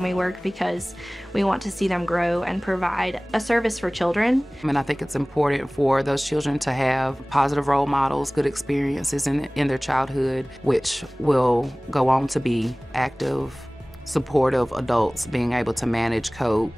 We work because we want to see them grow and provide a service for children. And I think it's important for those children to have positive role models, good experiences in, in their childhood, which will go on to be active, supportive adults being able to manage, cope,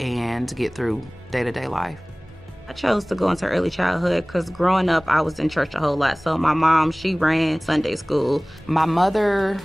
and get through day to day life. I chose to go into early childhood because growing up, I was in church a whole lot. So my mom, she ran Sunday school. My mother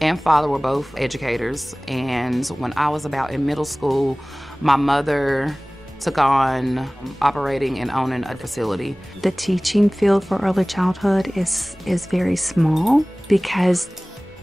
and father were both educators. And when I was about in middle school, my mother took on operating and owning a facility. The teaching field for early childhood is, is very small because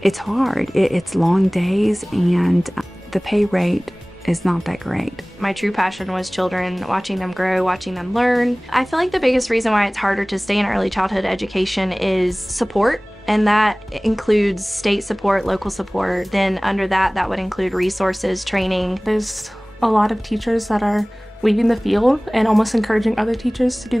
it's hard. It, it's long days and the pay rate is not that great. My true passion was children, watching them grow, watching them learn. I feel like the biggest reason why it's harder to stay in early childhood education is support and that includes state support, local support. Then under that, that would include resources, training. There's a lot of teachers that are leaving the field and almost encouraging other teachers to do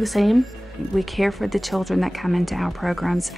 the same. We care for the children that come into our programs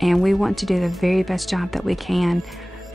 and we want to do the very best job that we can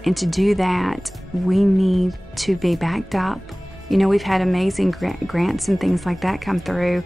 and to do that, we need to be backed up. You know, we've had amazing grants and things like that come through,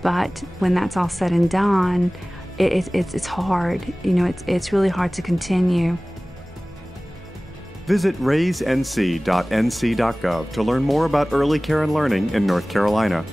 but when that's all said and done, it, it, it's, it's hard. You know, it's, it's really hard to continue. Visit raisenc.nc.gov to learn more about early care and learning in North Carolina.